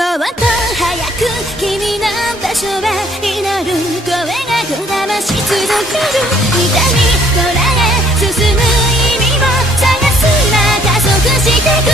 もっと早く君の場所へ祈る声がこだまし続ける痛みこらえ進む意味を探すな加速してく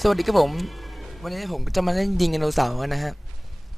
สวัสดีครับผม วันนี้ผมก็จะมาเล่นยิงไดโนเสาร์กันนะฮะ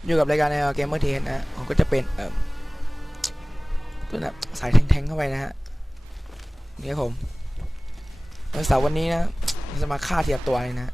อยู่กับรายการในเกมเมอร์เทนนะฮะผมก็จะเป็นเอ่อตัวแบบสายแทงๆเข้าไปนะฮะ นี่ครับผม ไดโนเสาร์วันนี้นะจะมาฆ่าเทีละตัวเลยนะ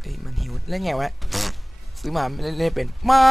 เอ้ยมันหิวเล่นไงวะซื้อมาเล่นเล่นเป็นไม่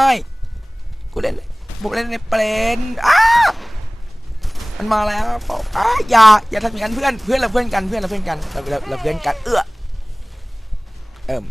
กูเล่นผมเล่นในเป็นอ้ามันมาแล้วบอกอ้าอย่าอย่าทำอย่างนั้นเพื่อนเพื่อนเราเพื่อนกันเพื่อนเราเพื่อนกันเราเราเราเพื่อนกันเอื้อเอิ่ม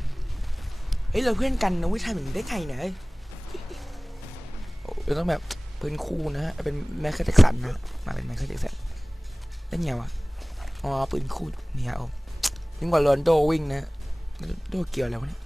เฮ้ยเราเพื่อนกันนะวิทำอย่างนี้ได้ไงเนี่ยเฮ้ยโอ้เราต้องแบบปืนคู่นะฮะเป็นแมคเคเจ็กสันนะมาเป็นแมคเคเจ็กสันเล่นไงวะ อ๋อปืนคู่เนี่ยเอายิ่งกว่าโรนโดวิ่งนะโรนลโดเกี่ยวอะไรวะเนี่ย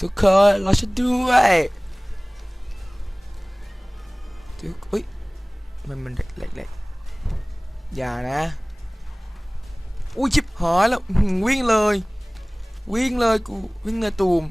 ทุกคนรอฉันด้วยทุกอุ้ยมันมันแหลกๆอย่านะอุ้ยชิบหายแล้ววิ่งเลย วิ่งเลยกูวิ่งเลยตูม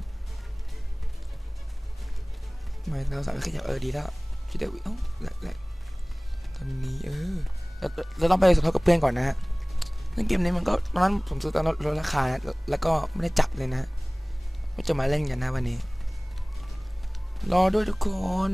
ไม่เราสามารถขยับเออดีแล้วคิดได้วิ่งเอ้าแหลกแหลกตอนนี้เออเราเราต้องไปสนทบกับเพื่อนก่อนนะฮะ เล่นเกมนี้มันก็ตอนนั้นผมซื้อตอนลดราคานะแล้วก็ไม่ได้จับเลยนะก็จะมาเล่นกันนะวันนี้ รอด้วยทุกคน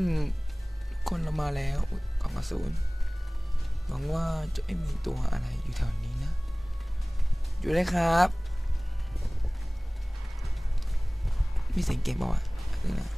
ทุกคนเรามาแล้วอุ๊ยกลับมาศูนย์หวังว่าจะไม่มีตัวอะไรอยู่แถวนี้นะ อยู่เลยครับ มีเสียงเกมเปล่าวะนี่นะ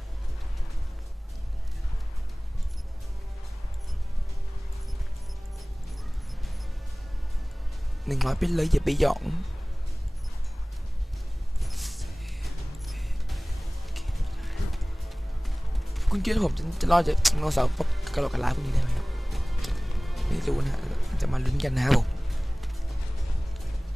หนึ่งร้อยไปเลยอย่าไปหยองคุณคิดว่าผมจะจะรอดจากไดโนเสาร์ป๊อกกระโหลกกระลาพวกนี้ได้ไหมครับไม่รู้นะจะมาลุ้นกันนะครับผม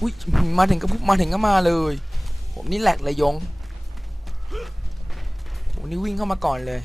อุ้ยมาถึงก็ปุ๊บมาถึงก็มาเลย ผมนี่แหลกเลยยงผมนี่วิ่งเข้ามาก่อนเลย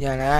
อย่านะ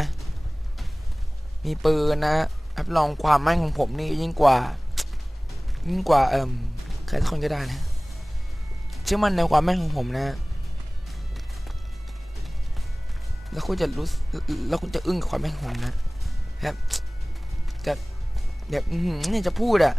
มีปืนนะ รับรองความแม่นของผมนี่ยิ่งกว่า ยิ่งกว่าเอิ่มใครสักคนก็ได้นะเชื่อมั่นในความแม่นของผมนะ แล้วคุณจะรู้สแล้วคุณจะอึ้งกับความแม่นของผมนะครับ จะแบบอื้อหือเนี่ยจะพูดอะ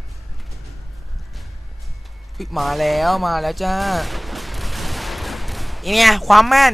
อุ๊ยมาแล้วมาแล้วจ้าอีเนี่ยความแม่น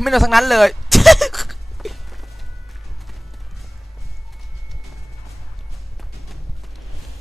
ไม่โดนทั้งนั้นเลย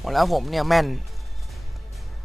หมดแล้วผมเนี่ยแม่น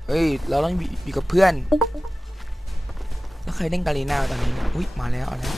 เฮ้ย เราต้องอยู่กับเพื่อน แล้วใครเล่นกาลีนาตอนนี้เนี่ยอุ้ยมาแล้วเอาแล้ว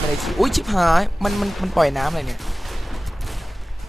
อะไรสิอุ้ยชิบหาย มันมันมันปล่อยน้ำอะไรเนี่ย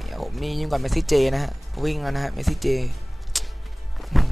เนี่ยผมนี่ยิ่งกว่าเมสซี่เจนะฮะ วิ่งแล้วนะฮะเมสซี่เจ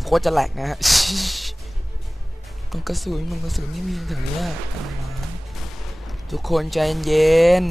โคตรจะแหลกนะฮะกองกระสุนกองกระสุนนี่มีแถึงเนี้ทุกคนใจเย็น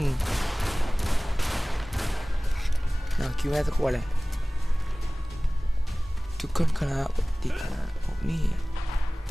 คิวแม่สักคนเลย ทุกคนครับติครับผมนี่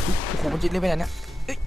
อุ๊ยโอ้โหมันจะเล่นไปไหนเนี่ยเอ้ย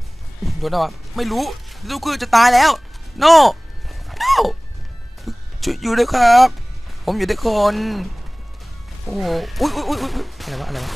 โดนแล้ววะไม่รู้ลูกคือจะตายแล้ว no no ช่วยอยู่ด้วยครับ ผมอยู่ด้วยคน โอ้โหอุ้ยอุ้ยอุ้ยอะไรวะอะไรวะ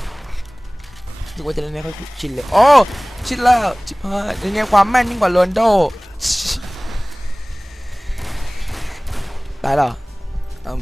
รู้ว่าจะเล่นไม่ค่อยชินเลยโอ้ชินแล้วจิบหายยังไงความแม่นยิ่งกว่าโรนโดตายเหรออืม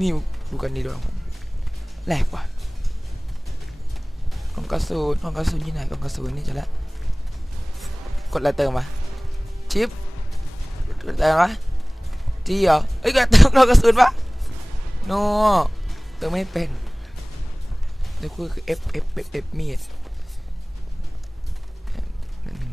นี่ดูกันนี่ด้วยผมแหลกว่ะกล่องกระสุนกล่องกระสุนที่ไหนกล่องกระสุนนี่จะละกดอะไรเติมวะชิปกดอะไรวะจีเหรอเอ้ยกดเติมกล่องกระสุนวะโนเติมไม่เป็นเดี๋ยวคือ F F F F มีดนั่นหนึ่ง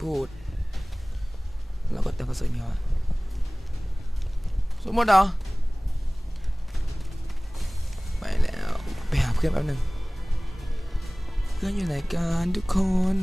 พูดแล้วก็เติมกระสุนมีวะสมมติเหรอ หาเพื่อนแป๊บหนึงเพื่อนอยู่ไหนกันทุกคน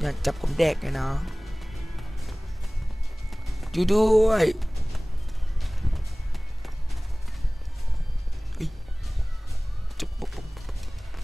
อยากจับผมแดกเลยนะอยู่ด้วยเฮ้ยจุ๊บปุ๊บ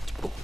จุบปุ๊บ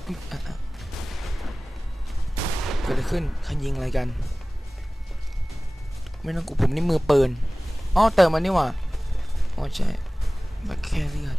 เกิดอะไรขึ้นใครยิงอะไรกัน ไม่ต้องกูผมนี่มือเปืนอ๋อเติมมันนี่หว่าอ๋อใช่บัตรแค่เลือด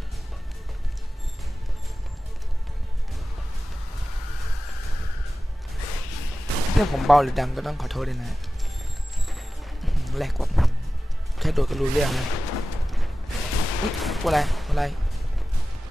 ถ้าผมเบาหรือดังก็ต้องขอโทษด้วยนะแหลกกว่าแค่โดดก็รู้เรื่องเลยอุ๊ยอะไรอะไร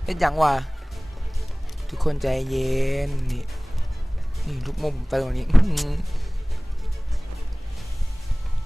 เอ็ดยังวะทุกคนใจเย็นนี่นี่ทุกมุมเติมอันนี้อื้อหือ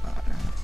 อ่านะครับ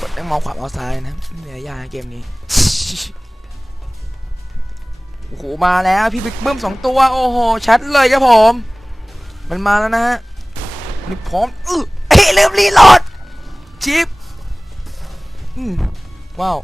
กดได้มองขวาเอาซ้ายนะเหนื่อยยากเกมนี้ โอ้โหมาแล้วพี่บิ๊กบึ้มสองตัวโอ้โหชัดเลยครับผม มันมาแล้วนะฮะนี่พร้อมอื้อเอ้ยลืมรีโหลดชิปอืมว้าว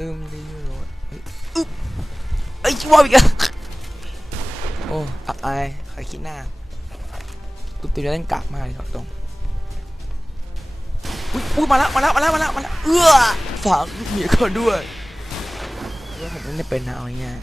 ลืมรีโหลดเฮ้ยอึ๊บเอ้ยว้าวอีกแล้วโอ้อับอายใครคิดหน้าตุ๊บตุ๊บจะเล่นกากมากเลยครับตรงอุ้ยมาแล้วมาแล้วมาแล้วมาแล้วมาแล้วเอื้อฝากลูกเมียเขาด้วย ผมไม่ได้เป็นนะเอาง่าย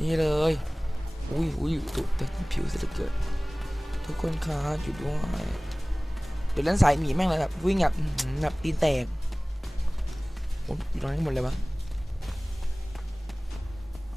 นี่เลย อุ้ยอุ้ยตุ๊บเต็มผิวเสียเหลือเกินทุกคนครับอยู่ด้วยเดี๋ยวเล่นสายหนีแม่งเลยแบบวิ่งแบบแบบตีนแตกโอ้ยอยู่ตรงนั้นหมดเลยวะ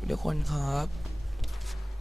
เดี๋ยวคนครับ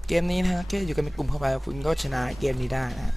เกมนี้นะแค่อยู่กันเป็นกลุ่มเข้าไป คุณก็ชนะเกมนี้ได้นะ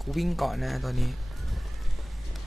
กูวิ่งก่อนนะตอนนี้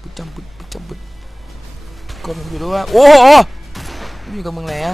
ปุ๊บจำปุ๊บปุ๊บจำปุ๊บก็มึงอยู่ด้วยว่าโอ้โห อยู่กับมึงแล้ว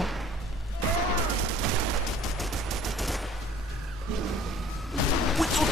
อุ้ยโอ้ย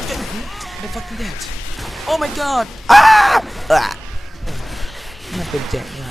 ใน fucking dead oh my god อ้าอะมันเป็นแจ็คเนี่ย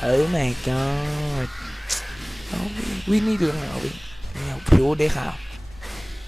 โอ้ my god เอาวิ่งวิ่งนี่อยู่ตรงไหนเอาวิ่งเนี่ยผิวได้ขาว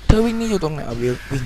เธอวิ่งนี่อยู่ตรงไหนเอาวิ่งวิ่ง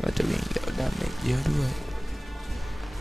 เราจะวิ่งเยอะดาเมจเยอะด้วย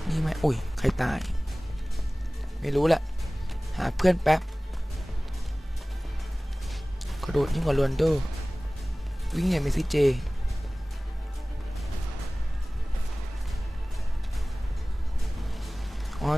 นี่ไหมอุ้ย ใครตาย ไม่รู้แหละ หาเพื่อนแป๊บกระโดดยิ่งกว่าโรนโด วิ่งอย่างเมสซี่เจ อ๋อ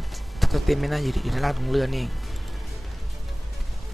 สเต็มไม่น่าอยู่ที่ด้านล่างตรงเรือนี่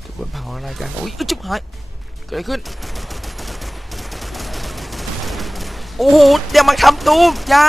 ทุกคนเผาอะไรกันโอ้ยอุ๊ยจุ๊บหาย เกิดอะไรขึ้น โอ้โหอย่ามาทำตูมอย่า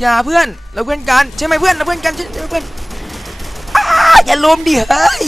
อย่าเพื่อน เราเพื่อนกัน ใช่ไหมเพื่อน เราเพื่อนกันใช่ไหมเพื่อน อย่าล้มดิเฮ้ย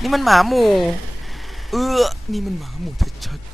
นี่มันหมาหมูเออนี่มันหมาหมูชัดๆ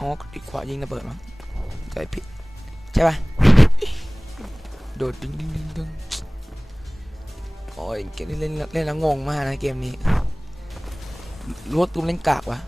อ๋อกดีกขวายิงระเบิดมั้งใจผิดใช่ป่ะ โดดดึงดึงดึงดึงโอ้ยเกมนี้เล่นเล่นแล้วงงมากนะเกมนี้รู้ว่าตูมเล่นกากวะ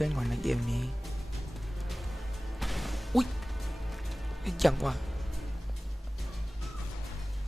พื่อนก่อนนะเกมนี้ อุ้ยไอ้จังวะ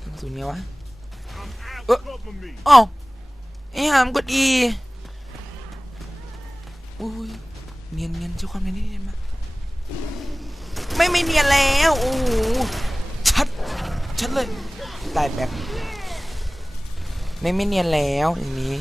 ทางศูนเนี้ยวะ Cover me. อ้าวไอ้หามกดอีอุ้ยเนียนเนียนใช้ความเนียนนี่เนียนมาไม่ไม่เนียนแล้วโอ้โหชัดชัดเลยตายแบบไม่ไม่เนียนแล้วอย่างนี้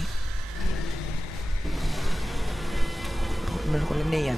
มันคนเละเนียน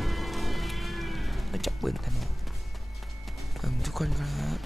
แล้วจับปืนธนูเพิ่มทุกคนครับ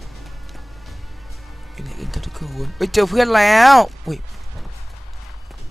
อยู่ในอินเตอร์ทุกคนไปเจอเพื่อนแล้วอุ้ย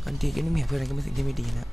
บางทีก็นี่ไม่เห็นเพื่อนก็เป็นสิ่งที่ไม่ดีนะ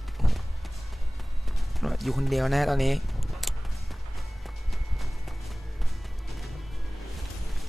อยู่คนเดียวนะตอนนี้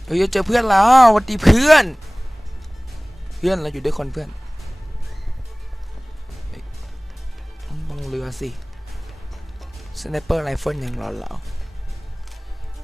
เราเจอเพื่อนแล้วสวัสดีเพื่อน เพื่อนเราอยู่ด้วยคนเพื่อนต้องเรือสิ สไนเปอร์ไรเฟิลอย่างเราเรา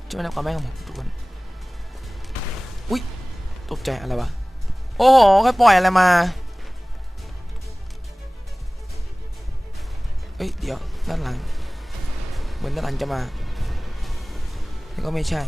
จะไม่นับความแม่นของผมทุกคนอุ้ยตกใจอะไรวะ โอ้โหใครปล่อยอะไรมาเอ้ยเดี๋ยวด้านหลัง เหมือนด้านหลังจะมาแต่ก็ไม่ใช่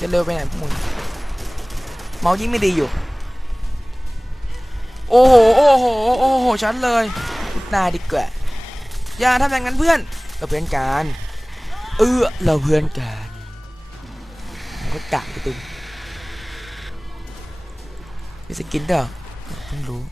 จะเร็วไปไหนพวกมึงเมาส์ยิ่งไม่ดีอยู่ โอ้โห โอ้โห โอ้โห ชัดเลยอุดหน้าดีกว่า อย่าทำอย่างนั้นเพื่อนเราเพื่อนกันเออเราเพื่อนกันเขาก็กะไปตุ้มมีสกินเด้อเพิ่งรู้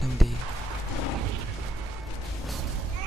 ทำดี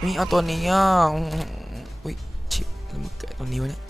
มีเอาตัวนี้อะอุ้ยชิบแล้วมันเกิดตรงนี้วะเนี่ย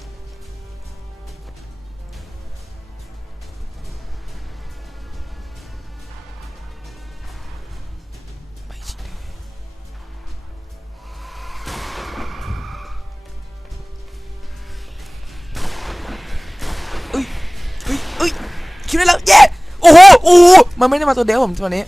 ได้แล้วเย้โอ้โหโอ้โมันไม่ได้มาตัวเดียวผมตัวนี้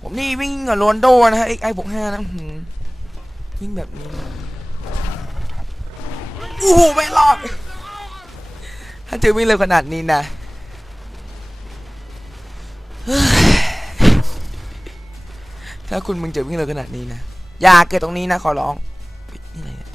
ผมนี่วิ่งกับโรนโดนะฮะ XI บวกห้านะวิ่งแบบนี้โอ้โหไม่รอดถ้าเจอวิ่งเร็วขนาดนี้นะถ้าคุณมึงเจอวิ่งเร็วขนาดนี้นะอย่าเกิดตรงนี้นะขอร้องนี่อะไรเนี่ย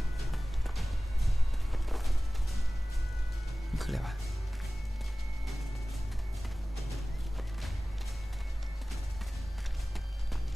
คืออะไรวะ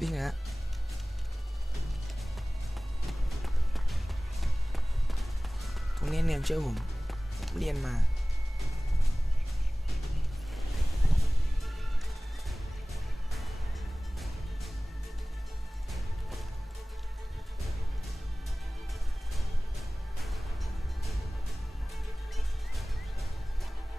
วิ่งนะตรงนี้เนี่ยเชื่อผมเรียนมา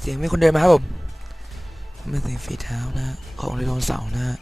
เสียงมีคนเดินมาครับผมมันเสียงฝีเท้านะ ของไดโนเสาร์นะ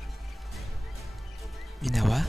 มีไหนวะ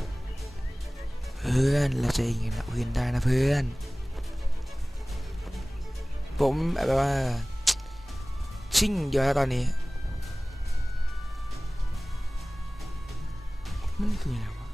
เพื่อน เราจะยิงกับเพื่อนได้นะเพื่อน ผมแบบว่า ชิ่งเยอะแล้วตอนนี้ มันคืออะไรวะ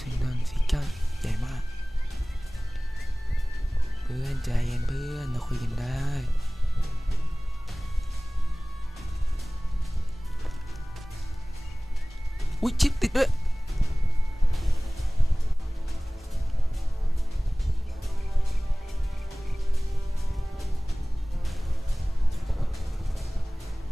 ถึงเดินสีก้าใหญ่มาก เพื่อนใจเย็นเพื่อน เราคุยกันได้ อุ้ยชิปติดด้วย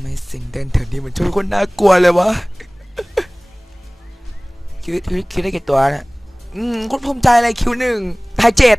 ไม่สิ่งเดินแถวนี้มันช่วยคนน่ากลัวเลยวะคิวคิวคิวได้กี่ตัวนะอืมโคนภูมิใจเลยคิวหนึ่งตายเจ็ด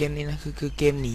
กมนี้นะคือคือเกมหนี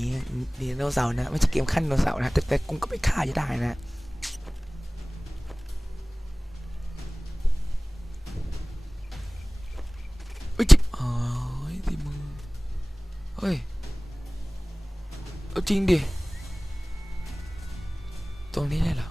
หนีไดโนเสาร์นะไม่ใช่เกมขั้นไดโนเสาร์นะแต่แต่กุ้งก็ไปฆ่าจะได้นะเอ้ยจิ๊บเอ้ยที่มือเฮ้ยเอาจริงดิตรงนี้เลยเหรอ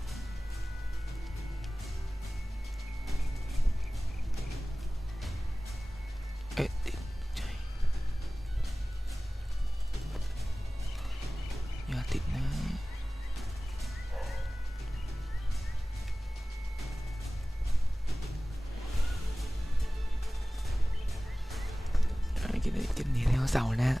กินกินหนีไดโนเสาร์นะ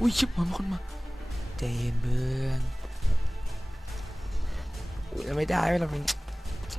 อุ้ยชิบหายมีคนมาใจเย็นเพื่อนอุ้ยเราไม่ได้เว้ยเราเป็น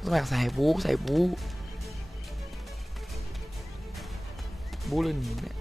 ต้องอยากใส่บู๊ใส่บู๊บู๊เลยหนีเนี่ย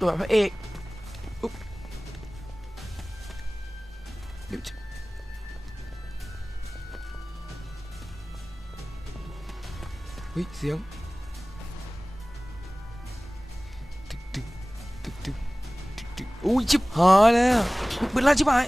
ตัวแบบพระเอกอุ๊บเดี๋ยวจะเฮ้ยเสียงตึกตึกตึกตึกตึกตึกอุ้ยชิบหายแล้วปืนลั่นชิบหาย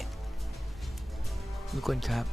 มีคนครับ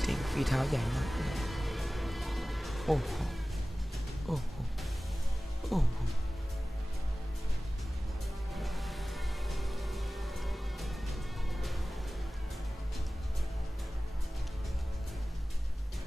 เสียงฝีเท้าใหญ่มากโอ้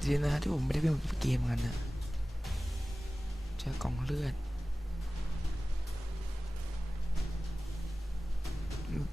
ดีนะที่ผมไม่ได้เป็นเกมกันนะเจอกล่องเลือด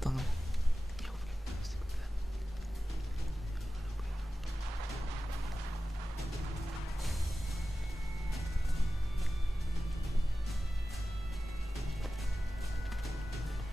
ต้อง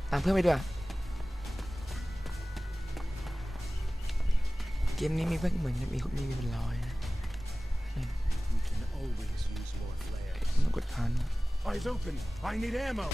ตามเพื่อนไปด้วยเกมนี้มีเพื่อนเหมือนจะมีมีเป็นร้อย always use more flares. ต้องกดค้าง Eyes open. I need ammo.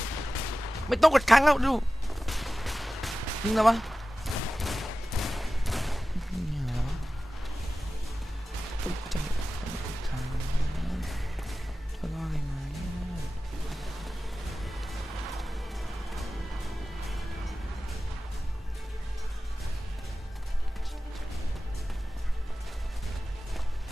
ไม่ต้องกดค้างแล้วดูยิงแล้ววะ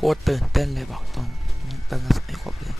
คตรตื่นเต้นเลยบอกตรงติมกระสายครบเลย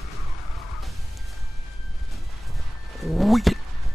โอ้ย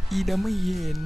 อีนะไม่เห็น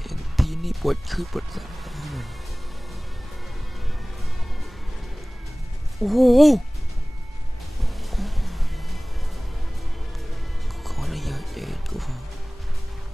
เห็นทีนี่ปวดคือปวดสั่นโอ้โหขอระยะเอ็ดกูฟัง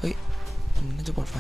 เฮ้ยมันน่าจะปลอดไฟ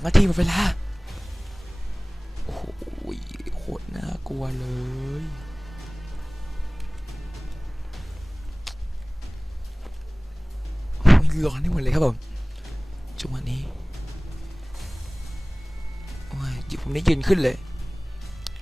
องนาทีหมดเวลา โอ้โหโคตรน่ากลัวเลย โอ้ยร้อนนี่หมดเลยครับผมจังหวะนี้โอ้ยผมได้ยืนขึ้นเลย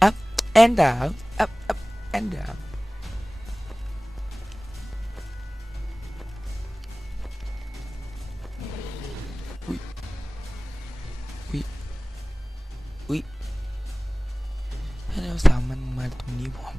up and down up up and down อุ้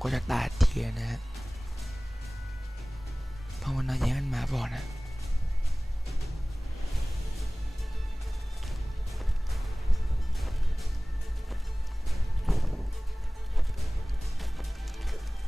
ก็จะตาเทียนะฮะเพราะวันนั้นยังมันมาบ่อนะ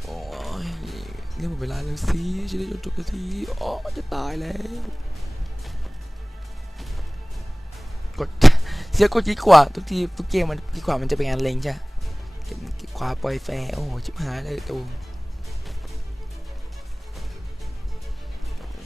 โอ้ยเรื่องหมดเวลาแล้วสิจะได้จบจบกันทีอ๋อจะตายแล้ว กดเสียกดจีกว่า ทุกทีทุกเกมมันจีกว่ามันจะเป็นงานเลงใช่ไหม วาปล่อยแฟโอ้ชิบหายเลยตู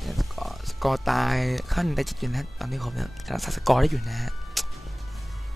เนี่ยสกอร์สกอร์ตายขั้นได้จิตอยู่นะตอนนี้ผมเนี่ยรักษาสกอร์ได้อยู่นะ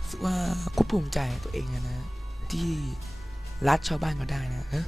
สึกว่ากูภูมิใจตัวเองอะนะ ที่รัดชาวบ้านมาได้นะ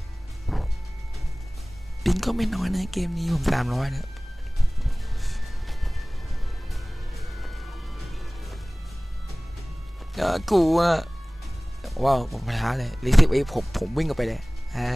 ปินก็ไม่น้อยนะเกมนี้ผมสามร้อยนะกูอะ ว้าผมท้าเลยรีซิฟเอผมผมวิ่งออกไปเลยอ่า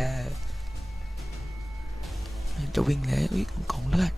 จะวิ่งเลยอุ้ยของเลือด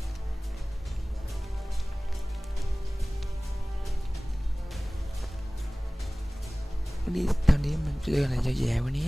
วันนี้ตอนนี้มันเจออะไรเยอะแยะวันนี้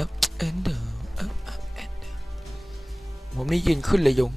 up and down up up and down ผมนี่ยืนขึ้นเลยยง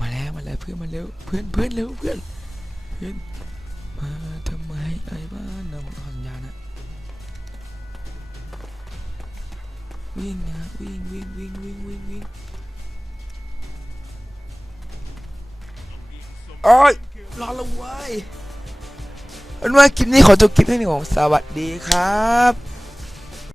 มาแล้วมาแล้วเพื่อนมาเร็วเพื่อนเพื่อนเร็วเพื่อนเพื่อนมาทำไมไอ้บ้านนะผมขอสัญญาณนะวิ่งนะวิ่งวิ่งวิ่งวิ่งวิ่งวิ่งโอ้ยรอละเว้อันว่าคลิปนี้ขอจบคลิปให้หนึ่งของสวัสดีครับ